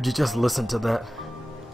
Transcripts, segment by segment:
Would you just listen to that?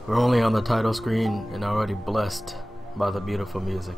We're only on the title screen and already blessed by the beautiful music.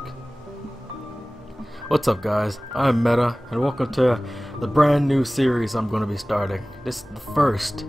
What's up guys, I'm Meta and welcome to the brand new series I'm going to be starting. This is the first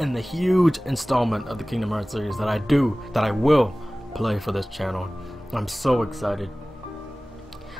in the huge installment of the Kingdom Hearts series that I do, that I will play for this channel. I'm so excited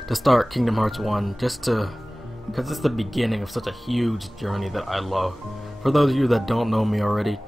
to start Kingdom Hearts 1 just to because it's the beginning of such a huge journey that I love. For those of you that don't know me already,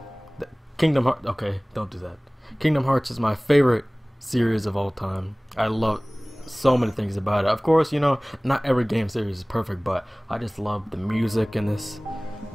Kingdom Hearts. Okay, don't do that. Kingdom Hearts is my favorite series of all time. I love so many things about it. Of course, you know, not every game series is perfect, but I just love the music in this.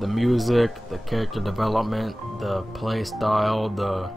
The music, the character development, the play style, the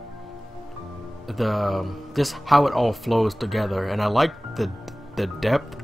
the um, just how it all flows together. And I like the the depth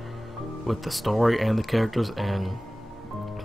with the story and the characters and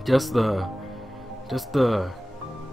just the just the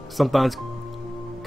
sometimes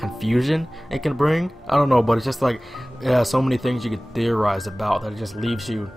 confusion it can bring. I don't know, but it's just like yeah, so many things you could theorize about that it just leaves you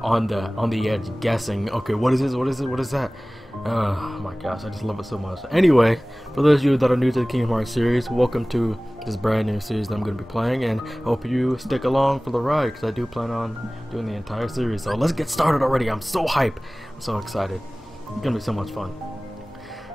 on the on the edge guessing. Okay, what is this? What is it? What is that? Uh, oh my gosh, I just love it so much. Anyway, for those of you that are new to the Kingdom Hearts series, welcome to this brand new series that I'm going to be playing, and hope you stick along for the ride because I do plan on doing the entire series. So let's get started already. I'm so hype. I'm so excited. It's going to be so much fun.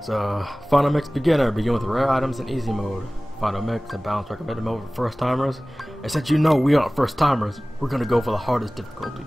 So, Final Mix Beginner, begin with rare items in easy mode. Final Mix, and balance recommended mode for first timers. And since you know we aren't first timers, we're to go for the hardest difficulty.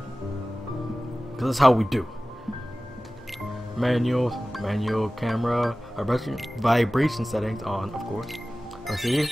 Because that's how we do manual, manual camera, vibration, vibration settings on, of course. Let's see.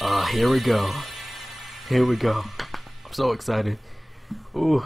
Uh, here we go. Here we go. I'm so excited. Ooh.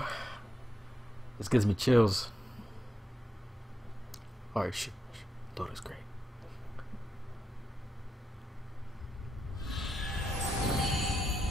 This gives me chills. Alright, shit. Thought it great.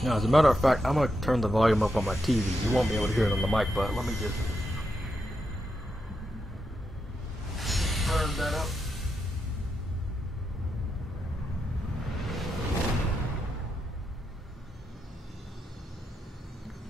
Now, as a matter of fact, I'm gonna turn the volume up on my TV. You won't be able to hear it on the mic, but let me just turn that up.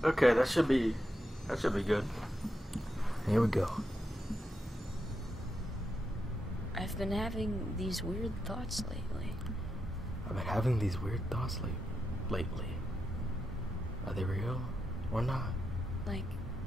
Okay, that should be that should be good. Here we go. I've been having these weird thoughts lately. I've been having these weird thoughts lately. Lately. Are they real or not? Like,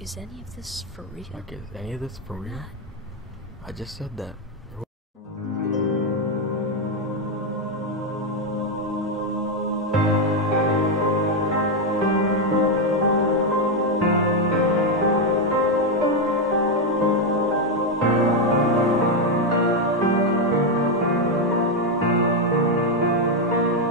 is any of this for real? Like, is any of this for real? Not? I just said that.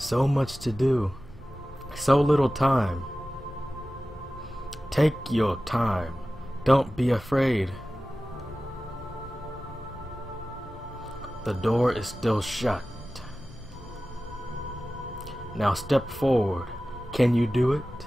So much to do. So little time. Take your time. Don't be afraid. The door is still shut. Now step forward. Can you do it?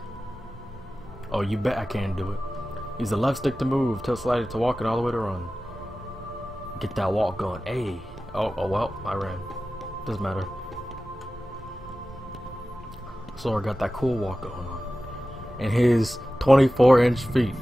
Oh, you bet I can do it. Use the left stick to move, tilt slider to walk, and all the way to run. Get that walk going. Hey. Oh, oh well, I ran. Doesn't matter. Sora got that cool walk going on. And his 24 inch feet.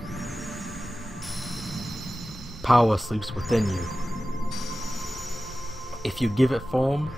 Power sleeps within you. If you give it form,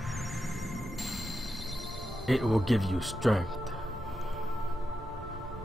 it will give you strength.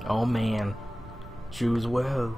Oh man, choose well.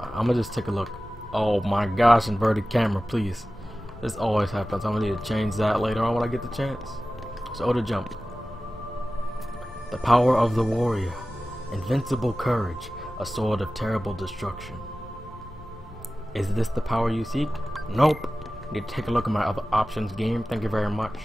I'm gonna just take a look. Oh my gosh, inverted camera, please. This always happens. I'm gonna need to change that later on when I get the chance. So oh, to jump. The power of the warrior. Invincible courage. A sword of terrible destruction. Is this the power you seek? Nope. Need to take a look at my other options game. Thank you very much.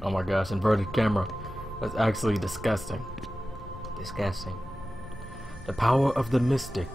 Oh my gosh, inverted camera. That's actually disgusting. Disgusting. The power of the mystic.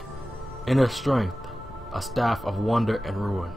Inner strength. A staff of wonder and ruin.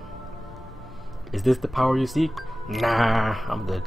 Is this the power you seek? Nah, I'm dead.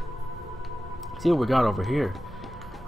See what we got over here.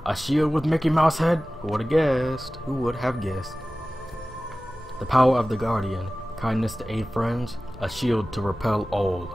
A shield with Mickey Mouse head? Who would have guessed? Who would have guessed? The power of the Guardian. Kindness to aid friends. A shield to repel all.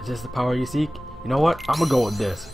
Is this the power you seek? You know what? I'm gonna go with this.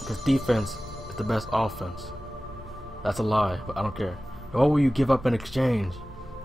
Because defense is the best offense. That's a lie, but I don't care. What will you give up in exchange?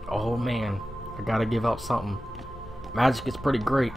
Oh man, I gotta give up something. Magic is pretty great.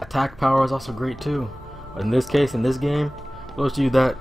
Attack power is also great too. But in this case, in this game, those of you that,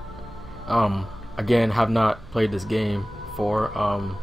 um, again, have not played this game for, um,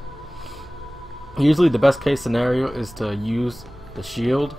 usually the best case scenario is to use the shield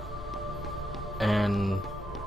and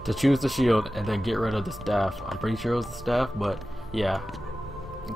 to choose the shield and then get rid of the staff. I'm pretty sure it was the staff, but yeah.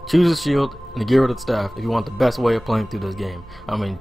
Choose the shield and get rid of the staff if you want the best way of playing through this game. I mean,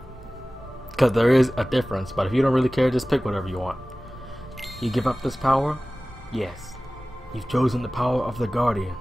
because there is a difference, but if you don't really care, just pick whatever you want. You give up this power? Yes. You've chosen the power of the Guardian.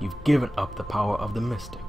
You've given up the power of the Mystic.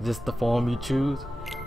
Is this the form you choose?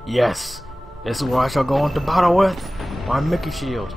Yes. This is what I shall go into battle with. My Mickey Shield.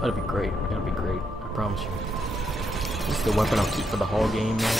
That'll be great. That'll be great. I promise you. This is the weapon I'll keep for the whole game, man.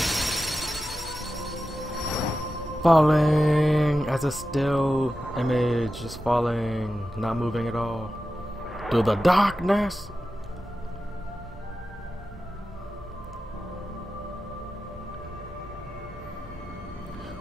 Falling as a still image, just falling, not moving at all. Through the darkness.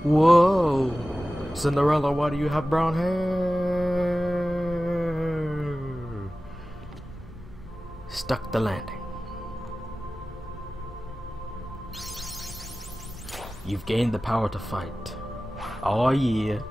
Whoa! Cinderella, why do you have brown hair? Stuck the landing. You've gained the power to fight. Oh yeah.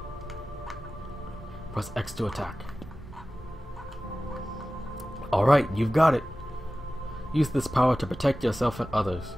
Press X to attack. Alright, you've got it. Use this power to protect yourself and others.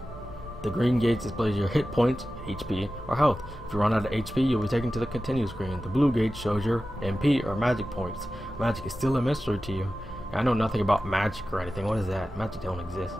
The green gauge displays your hit points, HP, or health. If you run out of HP, you'll be taken to the continue screen. The blue gauge shows your MP or magic points. Magic is still a mystery to you. I know nothing about magic or anything. What is that? Magic don't exist.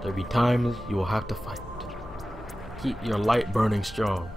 There'll be times you will have to fight. Keep your light burning strong.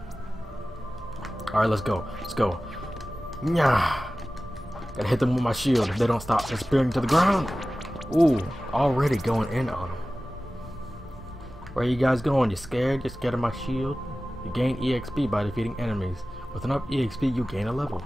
Alright, let's go. Let's go. Nyah! Gotta hit them with my shield if they don't stop disappearing to the ground. Ooh, already going in on them. Where are you guys going? You scared? You scared of my shield? You gain EXP by defeating enemies. With enough EXP, you gain a level.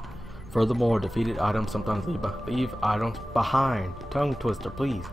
Furthermore, defeated items sometimes leave, leave items behind. Tongue twister, please.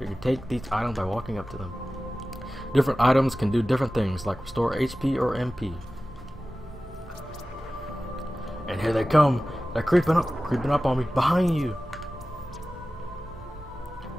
You can take these items by walking up to them. Different items can do different things, like restore HP or MP. And here they come. They're creeping up, creeping up on me. Behind you.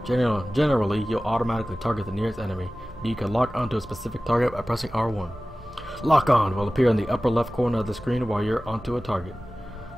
General, generally, you'll automatically target the nearest enemy, but you can lock onto a specific target by pressing R1. Lock on will appear in the upper left corner of the screen while you're onto a target.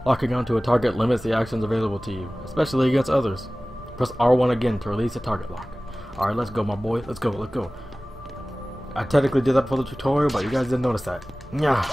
Locking onto a target limits the actions available to you, especially against others. Press R1 again to release the target lock. Alright, let's go, my boy. Let's go, let's go. I technically did that for the tutorial, but you guys didn't notice that. Yeah.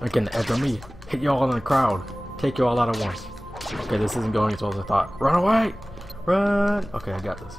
Again, after me. Hit y'all in the crowd. Take you all out at once. Okay, this isn't going as well as I thought. Run away! Run! Okay, I got this.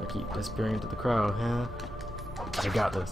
I keep disappearing into the crowd, huh? I got this.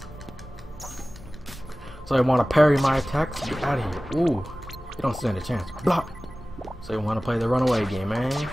So I want to parry my attacks? Get out of here. Ooh. You don't stand a chance. Block! So you want to play the runaway game, eh? man?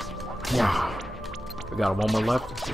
Yeah. We got one more left.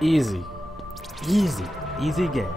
Easy. Easy. Easy game.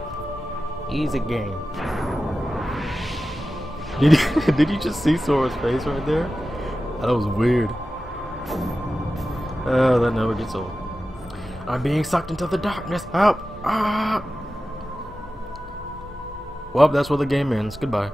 Easy game. Did you, did you just see Sora's face right there? That was weird. Oh, that never gets old. I'm being sucked into the darkness. Help! Ah! Well, that's where the game ends. Goodbye.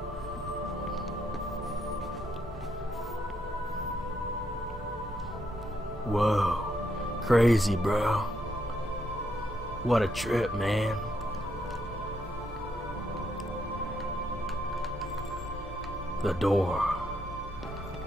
Whoa. Crazy, bro. What a trip, man. The door.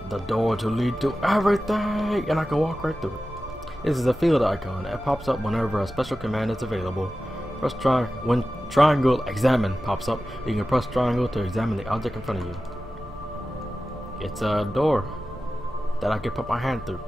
The door to lead to everything! And I can walk right through it. This is a field icon. It pops up whenever a special command is available. Press tri when triangle examine pops up, you can press triangle to examine the object in front of you. It's a door that I can put my hand through.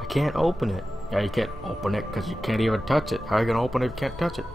I can't open it. Yeah, you can't open it because you can't even touch it. How are you gonna open it if you can't touch it?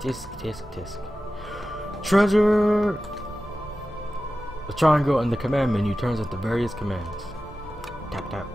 Tisk, tisk, tisk. Treasure! The triangle in the command menu turns into various commands. Tap, tap.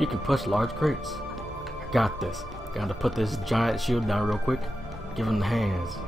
You can push large crates. I got this. Gotta put this giant shield down real quick. Give him the hands.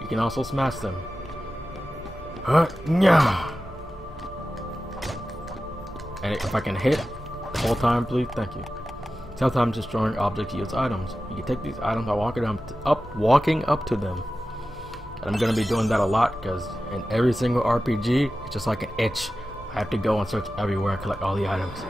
You can also smash them. Huh? Yeah. And if I can hit the whole time, please, thank you. Sometimes destroying objects yields items. You can take these items by walking up, up, walking up to them. And I'm gonna be doing that a lot because in every single RPG, it's just like an itch. I have to go and search everywhere and collect all the items.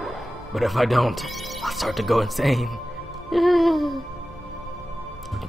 But if I don't, I'll start to go insane. you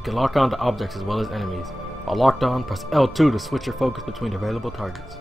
can lock on to objects as well as enemies. While locked on, press L2 to switch your focus between available targets.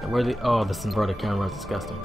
And where the oh, this inverted camera is disgusting.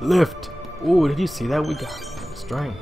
Lift. Ooh, did you see that? We got strength.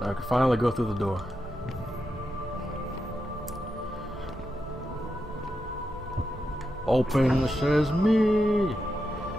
I can finally go through the door. Open says me.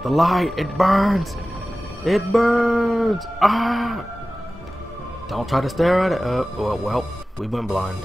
The light, it burns. It burns. Ah! Don't try to stare at it. Uh, well, well we went blind.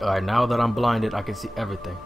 Alright, now that I'm blinded, I can see everything.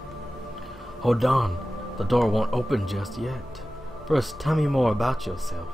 Hold on. The door won't open just yet. First, tell me more about yourself.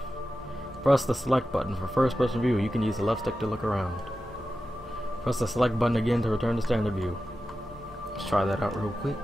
Press the select button for first person view. You can use the left stick to look around. Press the select button again to return to standard view. Let's try that out real quick.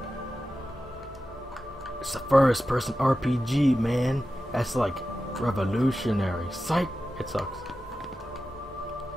It's a first person RPG, man. That's like revolutionary. Psych! It sucks.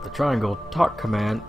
The triangle talk command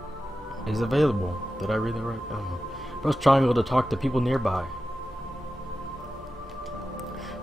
is available. Did I read that right? Oh. Press triangle to talk to people nearby.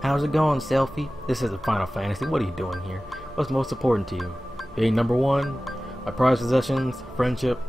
How's it going, Selphie? This is a Final Fantasy. What are you doing here? What's most important to you? Being number one? My prized possessions? Friendship?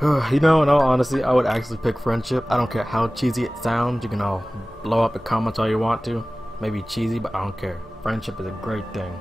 you know, in all honesty, I would actually pick friendship. I don't care how cheesy it sounds. You can all blow up the comments all you want to. Maybe cheesy, but I don't care. Friendship is a great thing.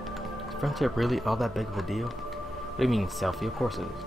Is friendship really all that big of a deal? What do you mean, Selphie? Of course it is.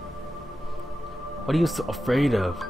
What are you so afraid of?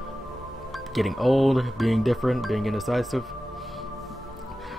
Getting old, being different, being indecisive?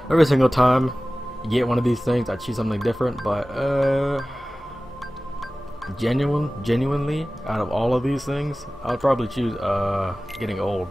Every single time you get one of these things, I choose something different, but uh genuine genuinely out of all of these things, I would probably choose uh getting old.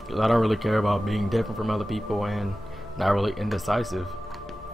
Because I don't really care about being different from other people and not really indecisive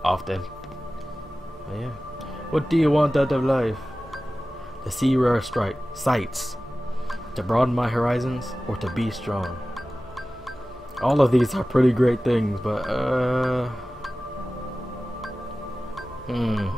often. But yeah. What do you want out of life? To see rare strike sights to broaden my horizons, or to be strong. All of these are pretty great things, but uh, hmm.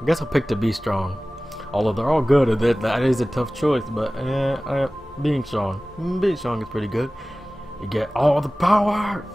I guess I'll pick to be strong. Although they're all good, that that is a tough choice. But uh, being strong, being strong is pretty good. You get all the power.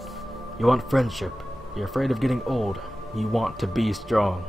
You want friendship. You're afraid of getting old. You want to be strong.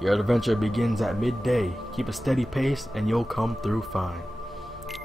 Your adventure begins at midday. Keep a steady pace, and you'll come through fine.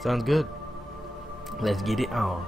Sounds good. Let's get it on.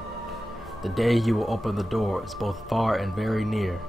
The day you will open the door is both far and very near.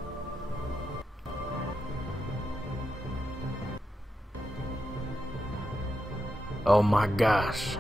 Oh my gosh.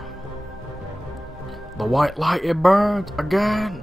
The white light, it burns again.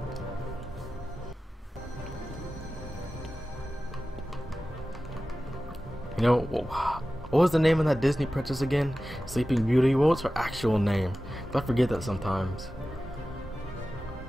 You know, what was the name of that Disney princess again? Sleeping Beauty? What was her actual name? I forget that sometimes.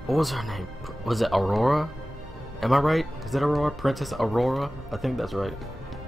What was her name? Was it Aurora? Am I right? Is it Aurora? Princess Aurora? I think that's right.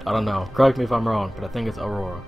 I don't know. Correct me if I'm wrong, but I think it's Aurora.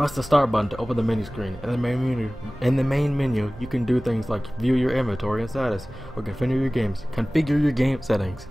Press the start button to open the menu screen. In the main menu, in the main menu, you can do things like view your inventory and status, or configure your games. Configure your game settings.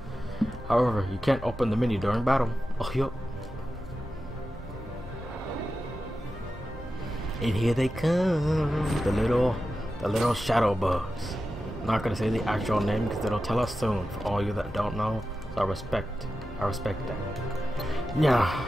However, you can't open the menu during battle. Oh, yup. And here they come, the little, the little shadow bugs. Not gonna say the actual name because it'll tell us soon. For all you that don't know, so I respect, I respect that. Yeah.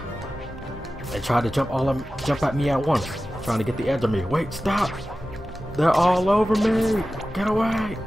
They tried to jump all of, jump at me at once, trying to get the edge of me. Wait, stop! They're all over me! Get away!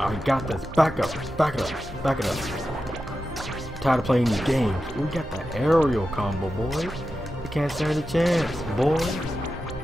I got this. Back up, back it up, back it up. Tired of playing these games. We got that aerial combo, boys. You can't stand a chance, boy.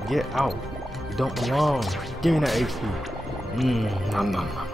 Get out. You don't belong. Give me that HP. Mmm, nom nom nom.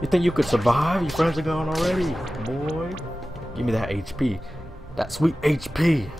You think you could survive? Your friends are gone already, boy. Give me that HP. That sweet HP.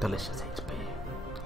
Delicious HP.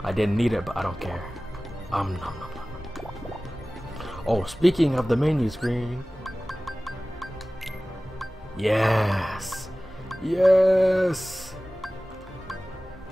I didn't need it, but I don't care. Um, nom, nom, nom. Oh, speaking of the menu screen. Yes. Yes.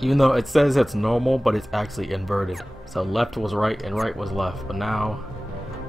Even though it says it's normal, but it's actually inverted. So left was right and right was left. But now,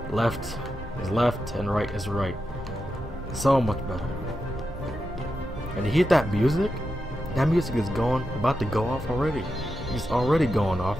left is left and right is right. So much better. And you hear that music? That music is going, about to go off already. It's already going off.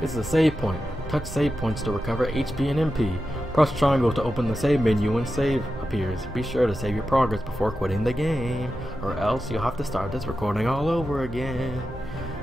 This is a save point. Touch save points to recover HP and MP. Press triangle to open the save menu when save appears. Be sure to save your progress before quitting the game, or else you'll have to start this recording all over again.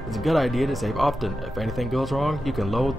It's a good idea to save often. If anything goes wrong, you can load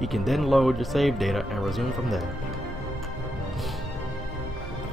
you can then load your save data and resume from there.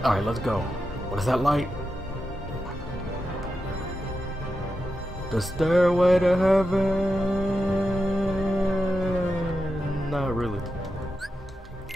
Alright, let's go. What is that light? The stairway to heaven. Not really.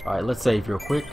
Alright, let's save real quick.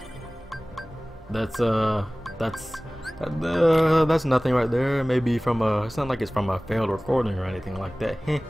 That's uh that's uh, that's nothing right there. Maybe from a it's not like it's from a failed recording or anything like that.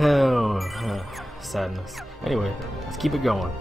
oh, sadness. Anyway, let's keep it going.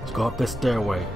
Let's go up this stairway.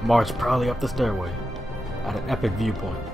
March proudly up the stairway at an epic viewpoint.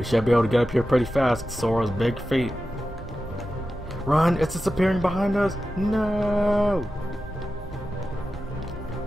We should be able to get up here pretty fast. Sora's big feet. Run! It's disappearing behind us! No!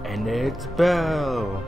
And it's Belle!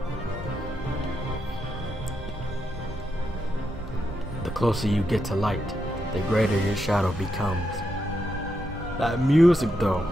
The closer you get to light, the greater your shadow becomes. That music though.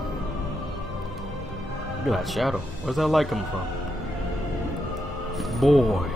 Look at that shadow. Where's that light coming from? Boy.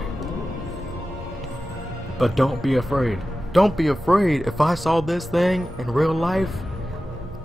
But don't be afraid. Don't be afraid. If I saw this thing in real life,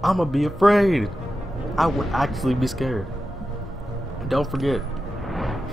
I'ma be afraid. I would actually be scared. And don't forget.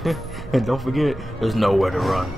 and don't forget, there's nowhere to run.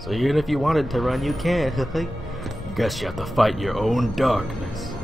So even if you wanted to run, you can't. Guess you have to fight your own darkness.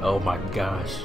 Oh my gosh.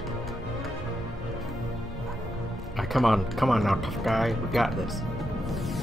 Right, come on, come on now, tough guy. We got this.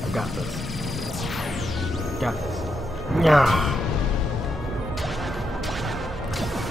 I got this. Got this. Yeah.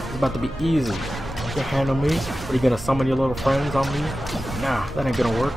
It's about to be easy. You can handle me? Are you gonna summon your little friends on me? Nah, that ain't gonna work.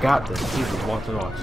Got this. Easy. Watch watch.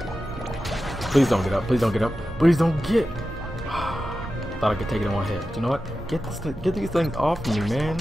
Please don't get up. Please don't get up. Please don't get. Thought I could take it in one hit. But you know what? Get this, get these things off me, man.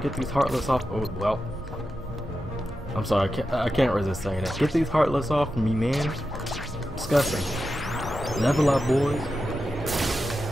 Get these heartless off. Oh well. I'm sorry. I can't. I can't resist saying that. Get these heartless off me, man. Disgusting. Level up, boys.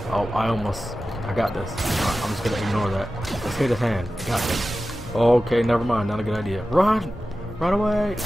Oh, I almost. I got this. I'm just gonna ignore that. Let's hit his hand. Got this. Okay, never mind. Not a good idea. Run! Run away!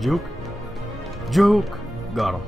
Juke! Juke! Got him.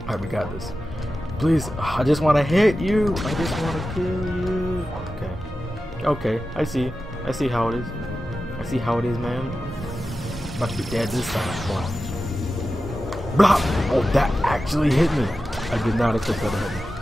Alright, we got this. Please, I just want to hit you. I just want to kill you. Okay. Okay, I see. I see how it is. I see how it is, man. About to be dead this time. Wow. Blah! Oh, that actually hit me. I did not expect that to hit me.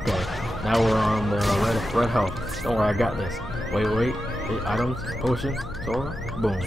Okay, now we're on the red, red health. Don't worry, I got this. Wait, wait. Eight items, potion, Sora, boom.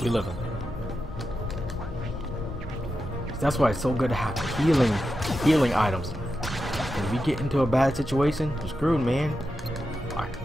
We living. That's why it's so good to have healing, healing items. If you get into a bad situation, you're screwed, man. Alright,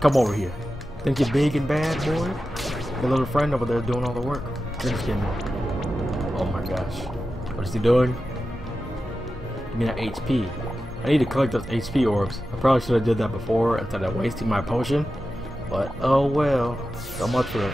come over here. Think you're big and bad, boy? Your little friend over there doing all the work. Just kidding. Gosh. What is he doing? Give me that HP. I need to collect those HP orbs. I probably should have did that before instead of wasting my potion. But oh well. So much for it.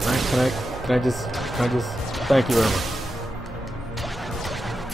Can I, can I, can I just, can I just, thank you very much.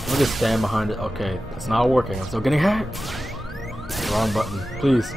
I'll just stand behind it. Okay, it's not working. I'm still getting hit. Wrong button. Please.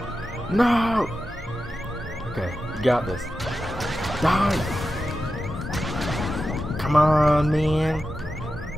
No! Okay, you got this. Die! Come on, man.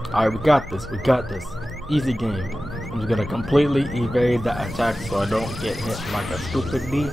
Alright, we got this. We got this. Easy game. I'm just gonna completely evade that attack so I don't get hit like a stupid bee.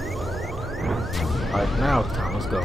Alright, now it's time. Let's go.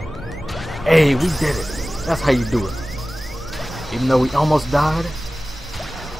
Hey, we did it. That's how you do it. Even though we almost died,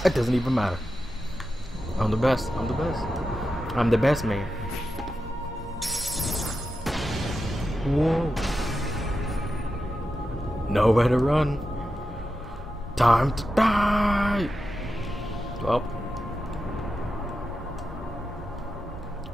it doesn't even matter. I'm the best. I'm the best. I'm the best man. Whoa. Nowhere to run. Time to die. Well.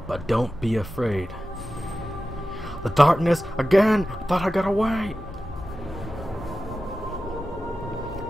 But don't be afraid. The darkness again. I thought I got away.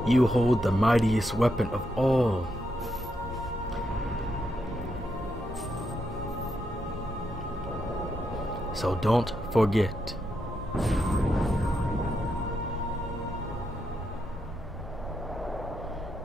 You hold the mightiest weapon of all. So don't forget.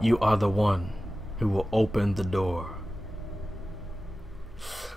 You are the one who will open the door.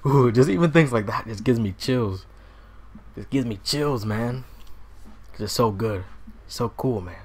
Ooh, just even things like that just gives me chills. Just gives me chills, man. Cause it's so good. So cool, man.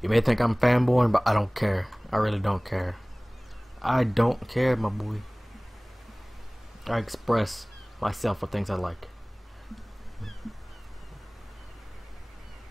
You may think I'm fanboying, but I don't care. I really don't care. I don't care, my boy. I express myself for things I like.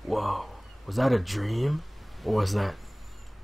Whoa. Was that a dream? Or was that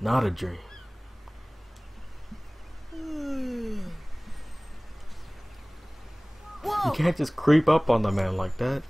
not a dream? Whoa! You can't just creep up on the man like that.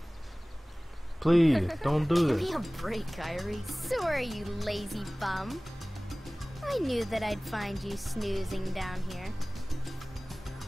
Please, don't do it. Give me a break, Kairi. Sorry, you lazy bum. I knew that I'd find you snoozing down here.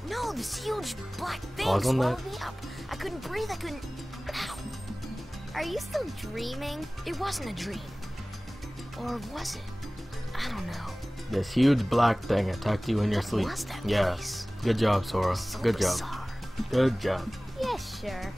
No, this huge black thing Pause swallowed me up. I couldn't breathe. I couldn't. Ow! Are you still dreaming? It wasn't a dream. Or was it? I don't know. This huge black thing attacked you in your What sleep. was that Yeah. place? Good job, Sora. So Good job. Good job. Yeah, sure.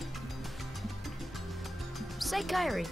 Say, Kairi,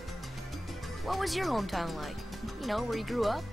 what was your hometown like? You know, where you grew up?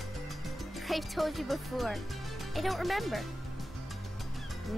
I've told you before. I don't remember.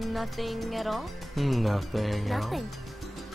Nothing at all? Nothing. you know. Nothing.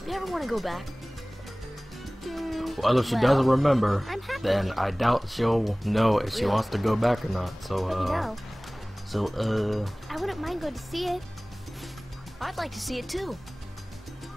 You ever want to go back? Well, if she Well, doesn't remember, then I doubt she'll know if she Really? wants to go back or not. So, But uh, no, so, uh, I wouldn't mind going to see it. I'd like to see it too.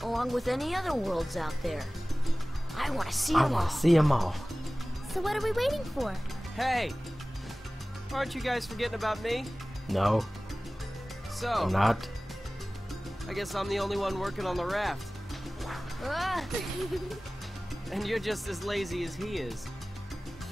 Along with any other worlds out there. I want to see I them all. want to see them all. So what are we waiting for? Hey! Aren't you guys forgetting about me? No, So, I'm not. I guess I'm the only one working on the raft. And you're just as lazy as he is.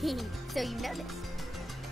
so you know this.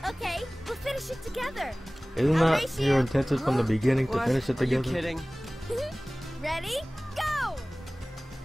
Okay, we'll finish it together. Isn't I'll that race your you. intention from the beginning to What? finish it Are you together? kidding? Ready? Go!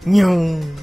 Nyong.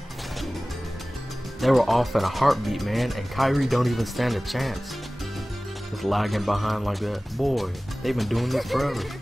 They were off at a heartbeat, man, and Kairi don't even stand a chance. Just lagging behind like that. Boy, they've been doing this forever.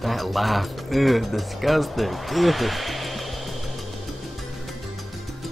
That laugh. Ugh, disgusting. Ugh.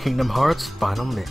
Kingdom Hearts Final Mix.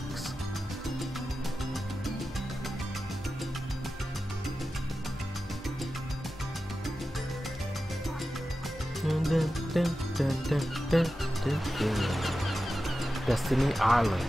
Destiny Islands.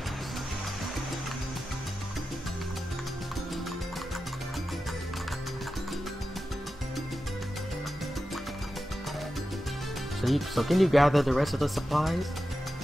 So, you, so can you gather the rest of the supplies?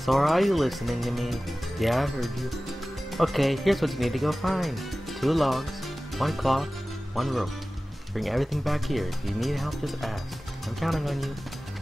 Sora, are you listening to me? Yeah, I heard you. Okay, here's what you need to go find. Two logs, one cloth, one rope. Bring everything back here. If you need help, just ask. I'm counting on you.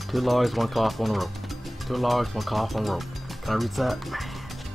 Two logs, one cloth, one rope. Two logs, one cloth, one rope. Can I reach that?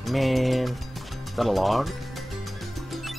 Man, is that a log?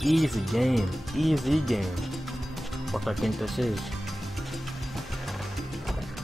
Easy game. Easy game. What I think this is.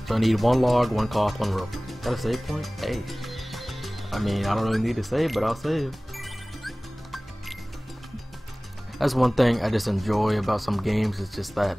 So I need one log, one cloth, one rope. Got a save point? Hey. I mean, I don't really need to save, but I'll save. That's one thing I just enjoy about some games. It's just that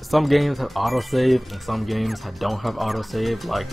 some games have autosave and some games don't have autosave. Like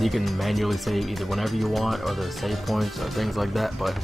you can manually save either whenever you want or the save points or things like that. But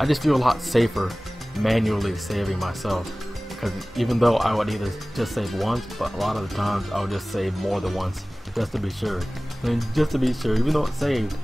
I just feel a lot safer manually saving myself because even though I would either just save once, but a lot of the times I would just save more than once just to be sure. Mean, just to be sure, even though it's saved,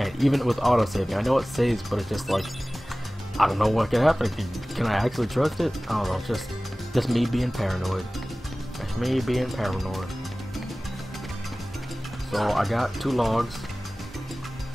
and even with autosaving, I know it saves, but it's just like I don't know what can happen. Can, I actually trust it? I don't know. Just, just me being paranoid. It's me being paranoid. So I got two logs.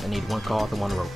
I need one cloth and one rope.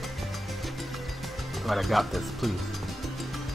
Alright, I got this. Please.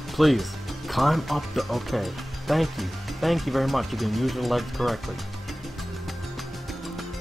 Please. Climb up the... Okay. Thank you. Thank you very much. You can use your legs correctly.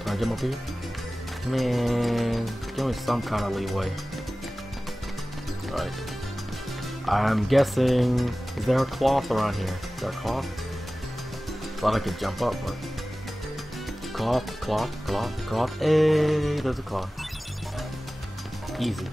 Can I jump up here? Man, give me some kind of leeway. Alright. I'm guessing, is there a cloth around here? Is there a cloth? Thought I could jump up, but... Cloth, cloth, cloth, cloth. Hey, there's a cloth. Easy.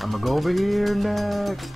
I'm gonna go over here next.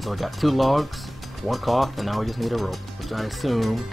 So I got two logs, one cloth, and now we just need a rope, which I assume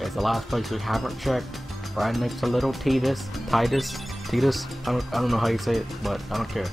is the last place we haven't checked. Right next to little Titus. Titus? Titus? I don't, I don't know how you say it, but I don't care.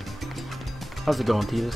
How's it going, Titus?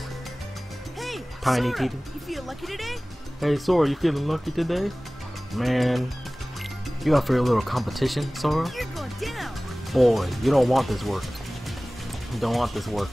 Hey, Tiny Sora, Tito. You feel lucky today? Hey, Sora, you feeling lucky today? Man, you up for a little competition, Sora? You're going down. Boy, you don't want this work. You don't want this work.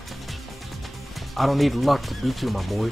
I don't need luck to beat you, my boy.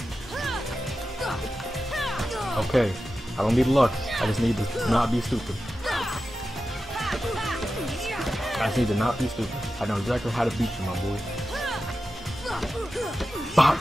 Okay, I don't need luck. I just need to not be stupid. I just need to not be stupid. I know exactly how to beat you, my boy. Bop!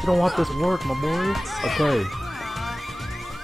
You don't want this work, my boy. Okay.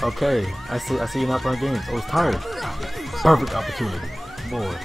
Okay. I see. I see you're not playing games. Oh, I was tired. Perfect opportunity, boy.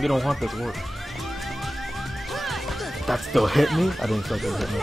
You don't want this work. That still hit me? I didn't expect it to hit me.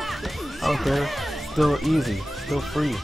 I don't care. Still easy. Still free.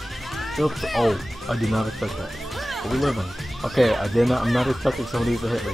Still. Oh, I did not expect that. We living. Okay, I did not. I'm not expecting some of these to hit me.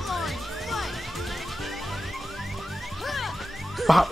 Bop.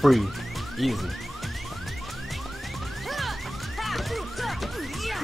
Free. Easy.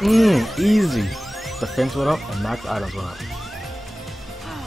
Mmm, easy. Defense went up and max items went up.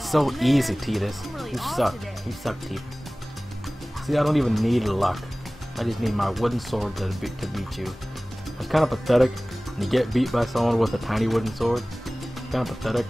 So easy, Tidus. You suck. You suck, Tidus. See, I don't even need luck. I just need my wooden sword to beat, to beat you. It's kind of pathetic you get beat by someone with a tiny wooden sword. Kind of pathetic.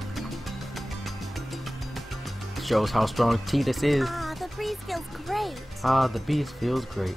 Shows how strong Tidus is. Ah, the breeze feels great. Ah, the bees feels great.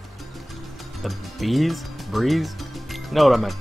The bees? Breeze? Know what I meant.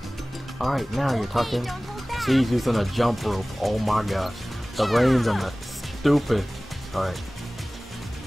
Alright, now you're talking. Don't hold back. She's using a jump rope. Oh my gosh. The reins on that. Stupid. Alright.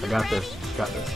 I got this. Got this.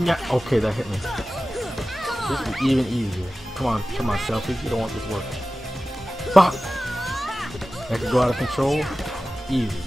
Yeah. Okay, that hit me. This is even easier. Come on, come on, Selphie. You don't want this work. Fuck! That could go out of control. Easy.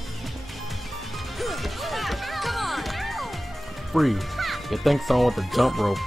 Free. You think someone with a jump rope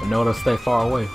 would know to stay far away.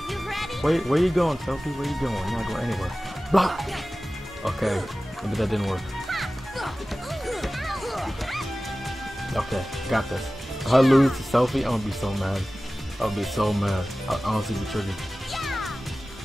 Wait, where you going, Selphie? Where you going? You're not going anywhere. Block! Okay, maybe that didn't work. Okay, got this. If I lose to Selphie, I'm gonna be so mad. I'll be so mad. I'll honestly be triggered.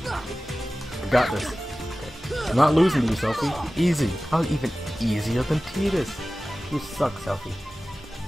I got this. I'm not losing to you, Selphie. Easy. How even easier than Tidus? You suck, Selphie.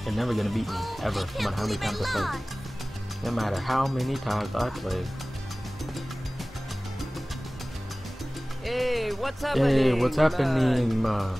You're never gonna beat me, ever, no matter how many times I play. No matter how many times I play. Hey, what's happening? Hey, what's happening, man?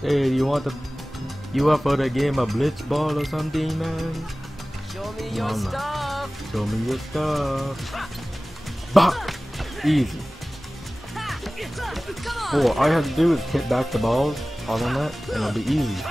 Hey, you want the you up for the game of blitzball or something, man? Show me your stuff. Show me your stuff. Bop! Easy. Cool, all you have to do is hit back the balls hard on that, and it'll be easy.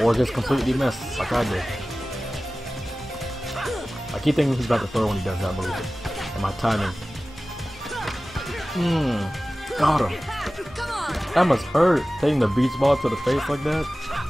Or just completely miss, like I did. I keep thinking he's about to throw when he does that move. And my timing. Mmm, got him. That must hurt, taking the beach ball to the face like that.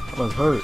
That must hurt.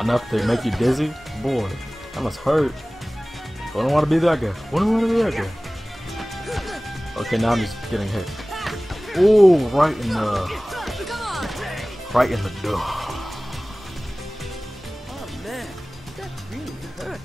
Enough to make you dizzy? Boy, that must hurt. I don't want to be that guy. Don't want to be that guy. Okay, now I'm just getting hit. Ooh, right in the... Right in the door. Oh man, that really hurt.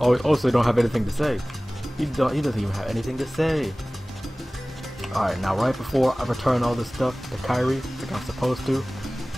Oh, also don't have anything to say. He don't. He doesn't even have anything to say. All right, now right before I return all this stuff to Kairi, like I'm supposed to,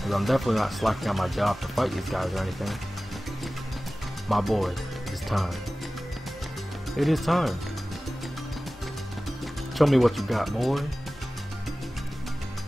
because I'm definitely not slacking on my job to fight these guys or anything. My boy, it's time. It is time. Show me what you got, boy.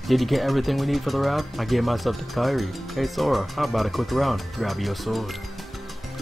Did you get everything we need for the raft? I gave myself to Kairi. Hey Sora, how about a quick round? Grab your sword.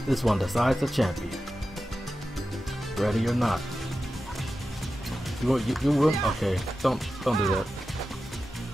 This one decides the champion. Ready or not? You will, you, you will? Okay, don't don't do that.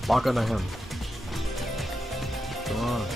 Lock onto him. Come on.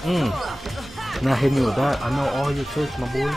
Mmm. Not hit me with that. I know all your tricks, my boy.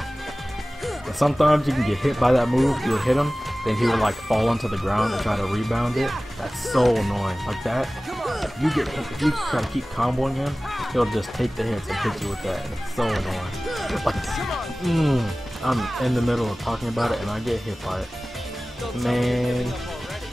But sometimes you can get hit by that move. You hit him, then he would like fall onto the ground and try to rebound it. That's so annoying. Like that. If you get hit, if you try to keep comboing him, he'll just take the hits and hit you with that, and it's so annoying. Like, mmm. I'm in the middle of talking about it and I get hit by it. Don't tell me you're Man. giving up already.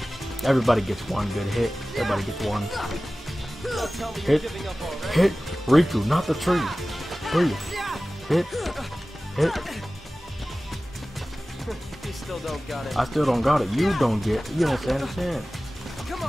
Everybody gets one good hit. Everybody gets one. Don't tell me Hit. you're giving up already. Hit Riku, not the tree. Please. Hit. Hit. You still don't got it. I still don't got it. You don't get You don't stand a chance.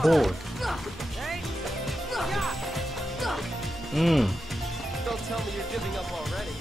Boy. Mmm. Don't tell me you're giving up already.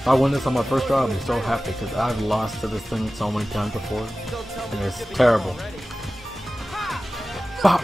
If I win this on my first try, I'll be so happy because I've lost to this thing so many times before. Don't tell me And it's terrible. Bop!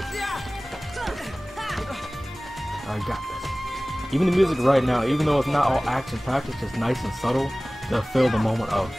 I got this. Even the music right now, even though it's not all action packed, it's just nice and subtle, they'll fill the moment of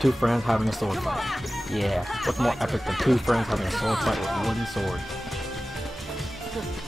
two friends having a sword fight. Yeah, what's more epic than two friends having a sword fight with wooden swords?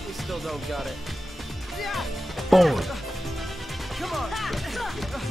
You still don't got it. Boy!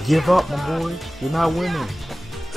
Give up, my boy. You're not winning.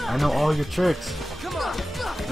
I know all your tricks.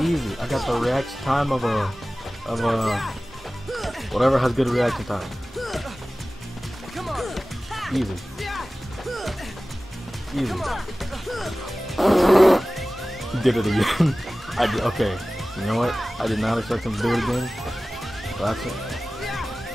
Easy. I got the reaction time of a of a whatever has good reaction time. Easy. Easy. Did it again. I did, okay. You know what? I did not expect him to do it again. That's it.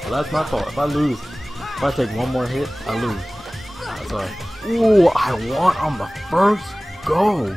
Well, that's my fault. If I lose, if I take one more hit, I lose. That's. Ooh, I won on the first go.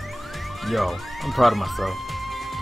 Yo, I'm proud of myself.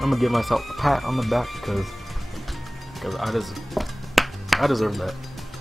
I'm gonna give myself a pat on the back because because I deserve I deserve that.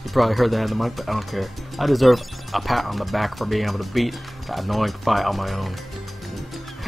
You probably heard that in the mic, but I don't care. I deserve a pat on the back for being able to beat that annoying fight on my own.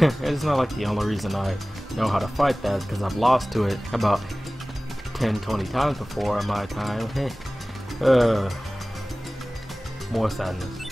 it's not like the only reason I know how to fight that because I've lost to it about 10, 20 times before in my time. uh, more sadness.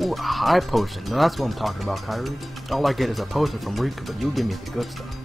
Ooh, a high potion. Now that's what I'm talking about, Kairi. All I get is a potion from Riku, but you give me the good stuff.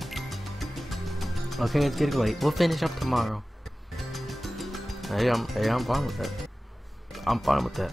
Okay, it's getting late. We'll finish up tomorrow. Hey, I'm hey, I'm fine with that. I'm fine with that.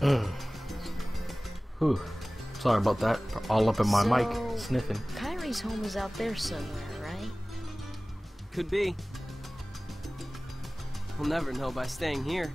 Mm. Whew. Sorry about that. All up in my mic, sniffing. Kairi's home is out there somewhere, right? Could be. We'll never know by staying here.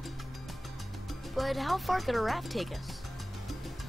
But how far could a raft take us?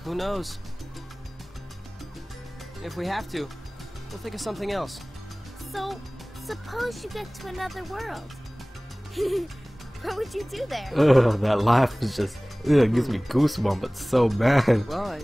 Who knows? If we have to, we'll think of something else. So, suppose you get to another world. what would you do there? Ugh, that laugh is just ugh, it gives me goosebumps. It's so bad. Well, I,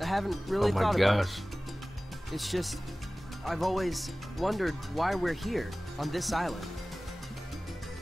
I haven't really oh my thought about gosh. it. It's just, I've always wondered why we're here on this island.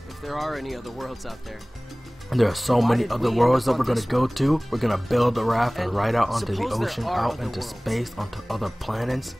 If there are any other worlds out there. And there are so Why many other worlds that we're gonna this go to. We're gonna build a raft and And ride out onto the ocean, out into worlds. space, onto other planets.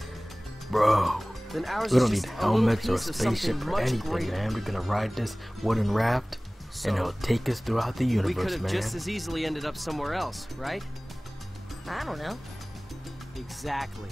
Bro, We don't need helmets or a piece of something spaceship or anything, greater. man. We're gonna ride this wooden raft, So, and it'll take us throughout the we universe, could have man. just as easily ended up somewhere else, right? I don't know. Exactly.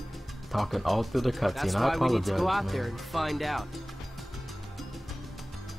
Talking all through the That's cutscene. I why we need apologize, to go out man. there and find out.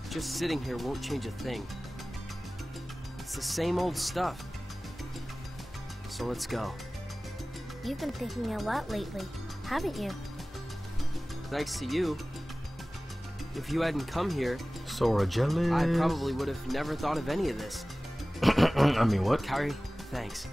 Just sitting here won't change a thing. It's the same old stuff. So let's go. You've been thinking a lot lately, haven't you? Thanks to you. If you hadn't come here, Sora jealous. I probably would have never thought of any of this. I mean, what? Kairi, thanks.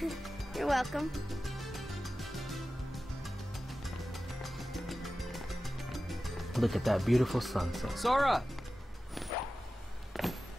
You're welcome. Look at that beautiful sunset. Sora,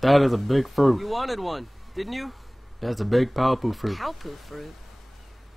That is a big fruit. you wanted one, didn't you? That's a big Paopu fruit. Paopu fruit.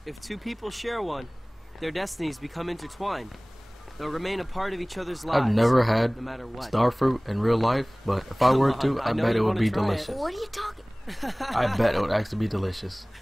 If two people share one, their destinies become intertwined. They'll remain a part of each other's lives. I've never had no matter what. star fruit in real life, but if I were on, to, I I, bet it would be try it. delicious. What are you talking? I bet it would actually be delicious.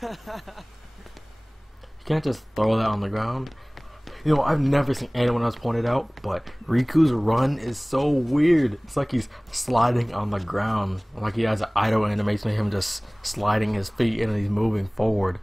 You can't just throw that on the ground. You know, I've never seen anyone else point it out, but Riku's run is so weird. It's like he's sliding on the ground. Like he has an idle animation of him just sliding his feet and he's moving forward.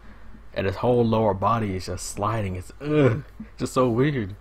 And his whole lower body is just sliding. It's ugh, just so weird.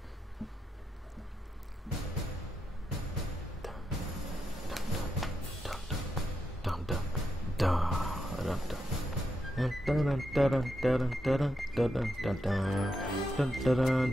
Dun dun dun.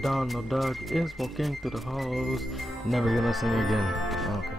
Donald Duck is walking through the halls. Never gonna sing again. Okay.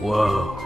Whoa.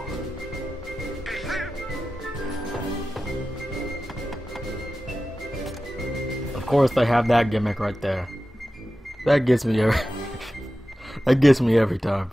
Of course they have that gimmick right there. That gets me every that gets me every time.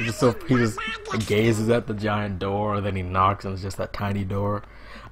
He just so he just gazes at the giant door, and then he knocks, and it's just that tiny door.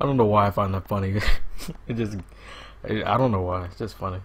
I don't know why I find that funny. it just, I I don't know why. It's just funny.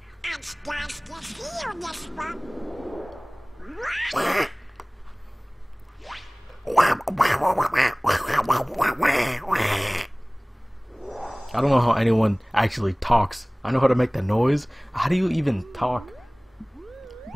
I don't know how anyone actually talks. I know how to make the noise. How do you even talk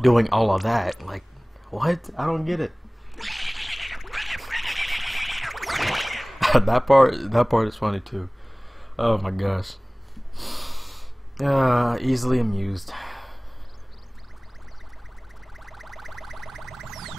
doing all of that? Like, what? I don't get it. that part that part is funny too. Oh my gosh. Uh, easily amused.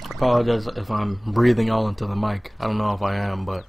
Apologize if I'm breathing all into the mic. I don't know if I am, but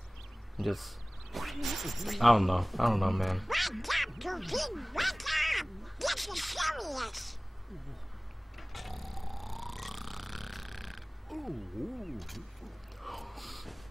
I'm just I don't know. I don't know, man.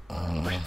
Oh,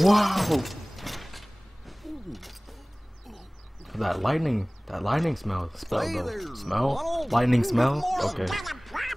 wow! That lightning, that lightning smell, spell Hey though. there, Smell? Donald. Lightning smell? morning.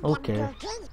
Okay. Okay.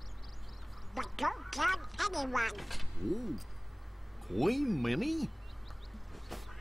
But don't tell anyone. Ooh. Queen Minnie?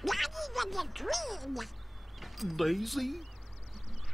Not even the queen. Daisy?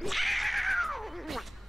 No!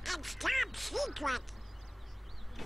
It's top secret.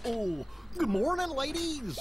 Oh, good morning, ladies.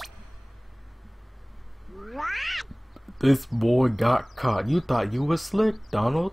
This boy got caught. You thought you was slick, Donald.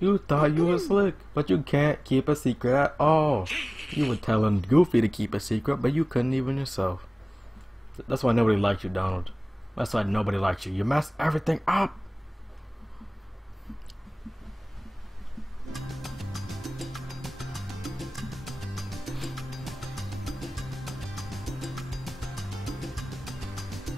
You thought you was slick, but you can't keep a secret at all. You were telling Goofy to keep a secret, but you couldn't even yourself. That's why nobody likes you, Donald. That's why nobody likes you. You messed everything up.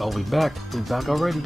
Oh, we back. We back already.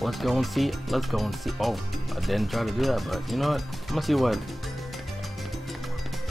Let's go and see. Let's go and see. Oh, I didn't try to do that, but you know what? I'm gonna see what.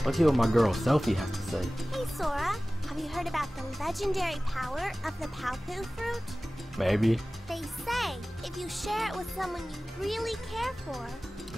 Let's see what my girl Selphie has to say. Hey Sora, have you heard about the legendary power of the Paopu fruit? Maybe. They say if you share it with someone you really care for,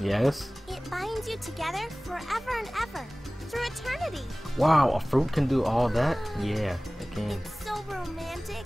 Yes. it binds you together forever and ever, through eternity. Wow, a fruit can do all that? Yeah, it can. It's so romantic.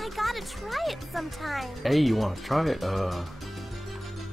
I gotta try it sometime. Hey, you wanna try it? Uh,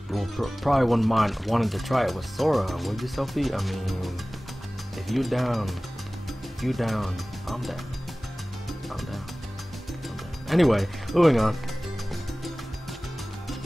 well, pr- probably wouldn't mind wanting to try it with Sora, would you, Selphie? I mean, if you down, if you down, I'm down. I'm down. I'm down. Anyway, moving on.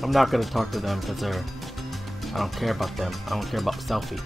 I'm not gonna talk to them because they're. I don't care about them. I don't care about Selphie.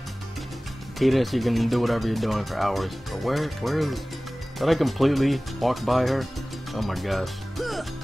Tidus, you can do whatever you're doing for hours. But where, where is? Did I completely walk by her? Oh my gosh.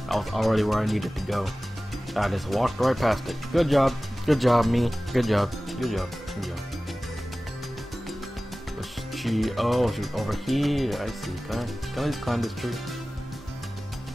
I was already where I needed to go. I just walked right past it. Good job. Good job, me. Good job. Good job. Good job. Was she? Oh, she's over here. I see. Can I? Can I just climb this tree?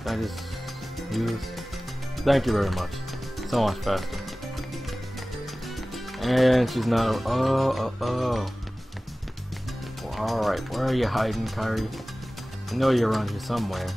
Can I just use? this? Thank you very much. So much faster. And she's not. Oh, oh, oh. Well, Alright, where are you hiding, Kairi? I know you're around here somewhere.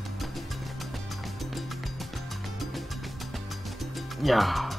Yeah.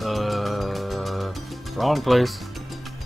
Uh, wrong place.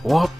Whoops.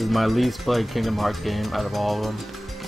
Is my least played Kingdom Hearts game out of all of them.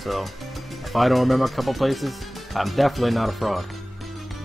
So, if I don't remember a couple places, I'm definitely not a fraud.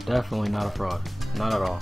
Definitely not a fraud. Not at all.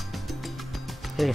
Hey.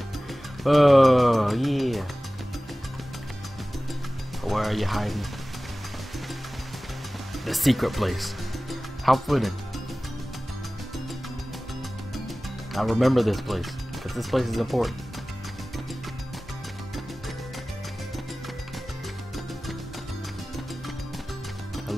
Oh, yeah. Where are you hiding? The secret place. How fitting. I remember this place, because this place is important.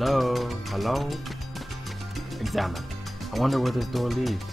Hello? Hello? Examine. I wonder where this door leads.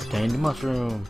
Obtain the mushroom.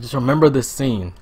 Just remember this scene.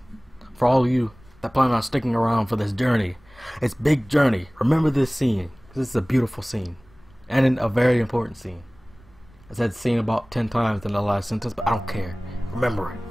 For all you that plan on sticking around for this journey. It's big journey. Remember this scene. This is a beautiful scene. And a very important scene. I said scene about 10 times in the last sentence, but I don't care. Remember it.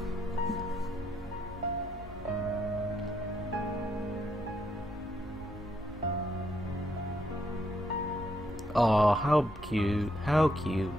Oh, how cute. How cute.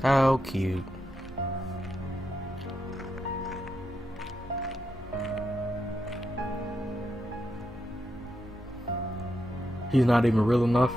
How cute. He's not even real enough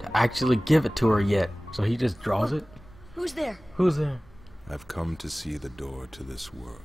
to actually give it to her yet. So he just draws it? Who's there? Who's there? I've come to see the door to this world.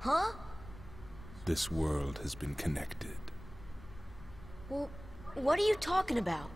Huh? This world has been connected. Well, what are you talking about?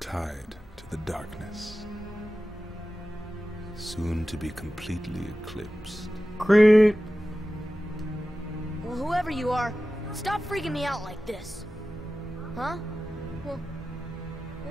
Tied to the darkness. Soon to be completely eclipsed. Creep. Well, whoever you are, stop freaking me out like this. Huh? Well,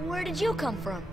where did you come from?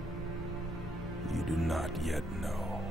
You do not yet know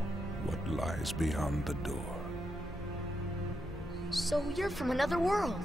what lies beyond the door. So you're from another world.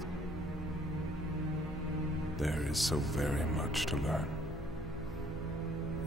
There is so very much to learn.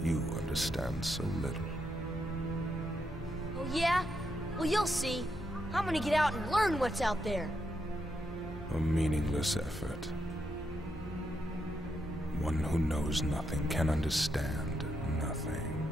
You understand so little. Oh yeah? Well, you'll see. I'm gonna get out and learn what's out there. A meaningless effort. One who knows nothing can understand nothing.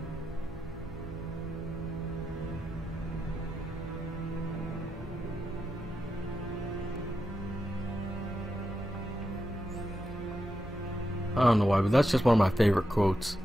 I don't know why, but that's just one of my favorite quotes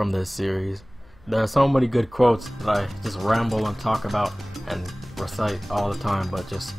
from this series. There are so many good quotes that I just ramble and talk about and recite all the time, but just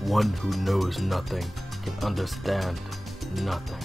one who knows nothing can understand nothing.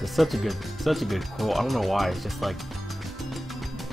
It's such a good, such a good quote. I don't know why. It's just like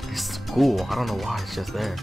it's cool. I don't know why. It's just there.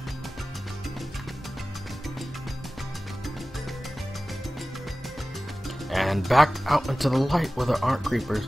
And back out into the light where there aren't creepers.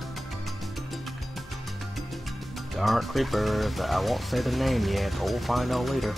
There aren't creepers. I won't say the name yet. but We'll find out later.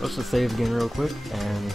Let's just save again real quick and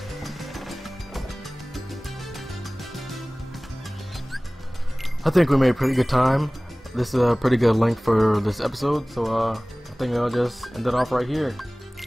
I think we made a pretty good time. This is a pretty good length for this episode, so uh, I think I'll just end it off right here.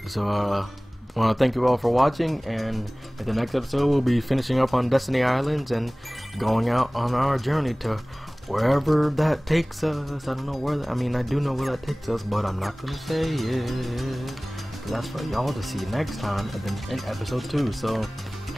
So uh, I want to thank you all for watching, and in the next episode we'll be finishing up on Destiny Islands and going out on our journey to wherever that takes us. I don't know where. That, I mean, I do know where that takes us, but I'm not gonna say it. because that's for y'all to see next time and then in episode 2. So,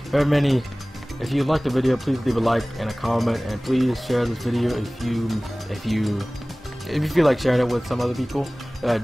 very many. If you like the video, please leave a like and a comment, and please share this video if you if you if you feel like sharing it with some other people that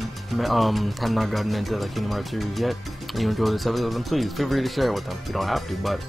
um have not gotten into the Kingdom Hearts series yet, and you enjoy this episode, then please feel free to share it with them. You don't have to, but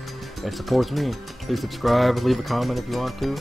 it supports me. Please subscribe, leave a comment if you want to.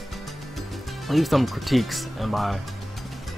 Leave some critiques and my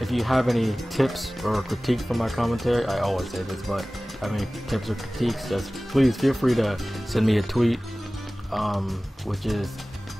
if you have any tips or critiques for my commentary, I always say this, but have any tips or critiques, just please feel free to send me a tweet, um, which is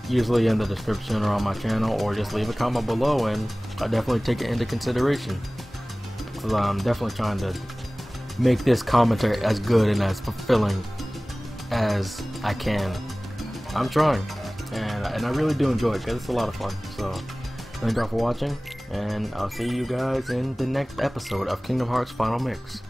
usually in the description or on my channel, or just leave a comment below, and I definitely take it into consideration. So I'm definitely trying to make this commentary as good and as fulfilling as I can. I'm trying, and and I really do enjoy it because it's a lot of fun. So thank y'all for watching and I'll see you guys in the next episode of Kingdom Hearts Final Mix.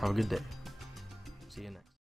Have a good day.